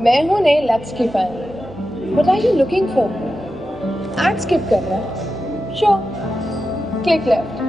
मैं हूँ नए लक्स की fan what are you looking for ad skip कर रहा है. Sure click left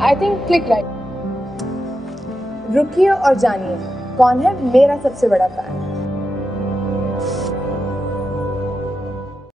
I think click right रुकिए और जानिए, कौन है मेरा सबसे बड़ा फ़ैन